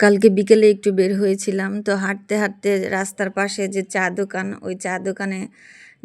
কালকে বিকেলে একটু বের হয়েছিলাম, তো হাঁটতে হাঁটতে রাস্তার পাশে যে চা দোকান, ওই চা দোকানে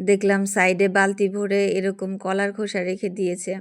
দেখলাম সাইডে বালতি ভরে এরকম কলার খোসা রেখে দিয়েছে।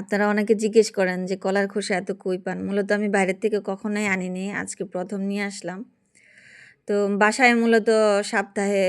আপনারা অনেকে জিজ্ঞেস করেন যে, কলার খোসা এত কই পান? মূলত আমি বাইরের থেকে কখনোই আনিনি, আজকে প্রথম নিয়ে আসলাম। তো বাসায় মূলত সপ্তাহে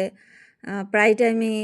প্রায় টাইমই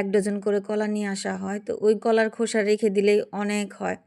এক ডজন করে কলা নিয়ে আসা হয়। তো ওই কলার খোসা রেখে দিলেই অনেক হয়।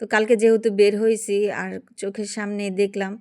তো কালকে যেহেতু বের হয়েছি, আর চোখের সামনে দেখলাম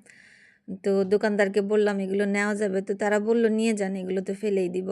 তো দোকানদারকে বললাম, এগুলো নেওয়া যাবে। তো তারা বলল, নিয়ে যান, এগুলো তো ফেলেই দিব।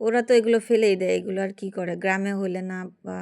ওরা তো এগুলো ফেলেই দেয়, এগুলো আর কি করে? গ্রামে হলে না বা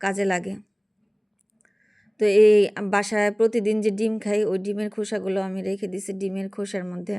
কাজে লাগে। তো এই বাসায় প্রতিদিন যে ডিম খাই, ওই ডিমের খোসাগুলো আমি রেখে দিছি ডিমের খোসার মধ্যে।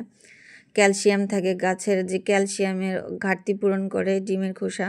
ক্যালসিয়াম থাকে, গাছের যে ক্যালসিয়ামের ঘাটতি পূরণ করে ডিমের খোসা।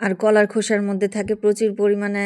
আর কলার খোসার মধ্যে থাকে প্রচুর পরিমাণে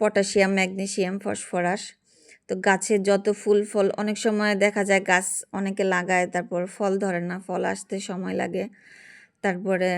পটাশিয়াম ম্যাগনেসিয়াম ফসফরাস। তো গাছে যত ফুল, ফল, অনেক সময় দেখা যায় গাছ অনেকে লাগায়, তারপর ফল ধরে না, ফল আসতে সময় লাগে, তারপরে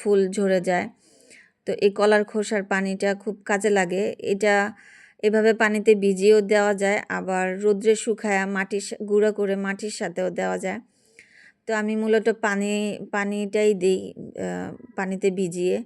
ফুল ঝরে যায়। তো এই কলার খোসার পানিটা খুব কাজে লাগে। এটা এভাবে পানিতে ভিজিয়েও দেওয়া যায়, আবার রোদ্রে শুকায় মাটির গুঁড়ো করে মাটির সাথেও দেওয়া যায়। তো আমি মূলত পানি, পানিটাই দিই পানিতে ভিজিয়ে।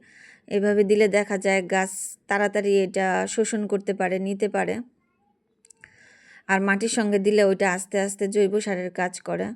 এভাবে দিলে দেখা যায় গাছ তাড়াতাড়ি এটা শোষণ করতে পারে, নিতে পারে। আর মাটির সঙ্গে দিলে ওইটা আস্তে আস্তে জৈব সারের কাজ করে।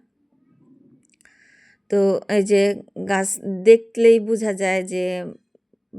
তো এই যে গাছ দেখলেই বোঝা যায় যে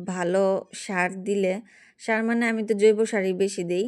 ভালো সার দিলে, সার মানে আমি তো জৈব সারই বেশি দিই।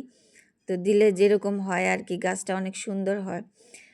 তো দিলে যেরকম হয় আর কি গাছটা অনেক সুন্দর হয়।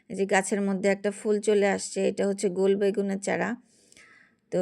এই যে গাছের মধ্যে একটা ফুল চলে আসছে, এটা হচ্ছে গোল বেগুনের চারা। তো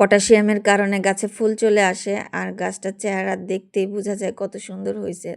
পটাশিয়ামের কারণে গাছে ফুল চলে আসে আর গাছটার চেহারা দেখতেই বোঝা যায় কত সুন্দর হয়েছে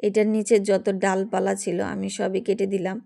এটার নিচে যত ডালপালা ছিল আমি সবই কেটে দিলাম।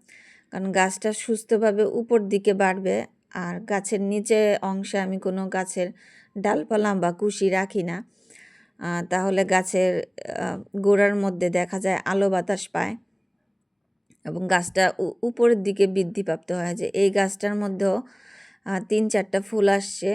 কারণ গাছটা সুস্থভাবে উপর দিকে বাড়বে আর গাছের নিচে অংশে আমি কোনো গাছের ডালপালা বা কুশি রাখি না। তাহলে গাছের গোড়ার মধ্যে দেখা যায় আলো বাতাস পায় এবং গাছটা উপরের দিকে বৃদ্ধিপ্রাপ্ত হয় যে এই গাছটার মধ্যেও তিন চারটা ফুল আসছে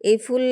এই ফুল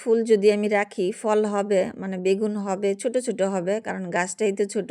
ফুল যদি আমি রাখি, ফল হবে মানে বেগুন হবে, ছোট ছোট হবে, কারণ গাছটাই তো ছোট।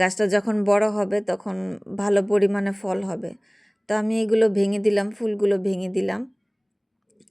গাছটা যখন বড় হবে, তখন ভালো পরিমাণে ফল হবে। তো আমি এগুলো ভেঙে দিলাম, ফুলগুলো ভেঙে দিলাম।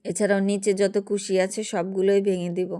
এছাড়াও নিচে যত কুশি আছে, সবগুলোই ভেঙে দিব।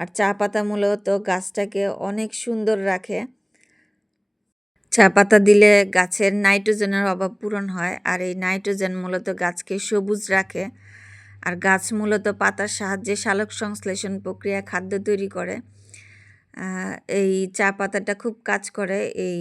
আর চা পাতা মূলত গাছটাকে অনেক সুন্দর রাখে। চা পাতা দিলে গাছের নাইট্রোজেনের অভাব পূরণ হয়, আর এই নাইট্রোজেন মূলত গাছকে সবুজ রাখে। আর গাছ মূলত পাতার সাহায্যে সালোক সংশ্লেষণ প্রক্রিয়া খাদ্য তৈরি করে। এই চা পাতাটা খুব কাজ করে এই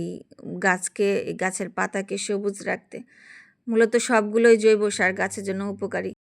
গাছকে গাছের পাতাকে সবুজ রাখতে। মূলত সবগুলোই জৈব সার গাছের জন্য উপকারী।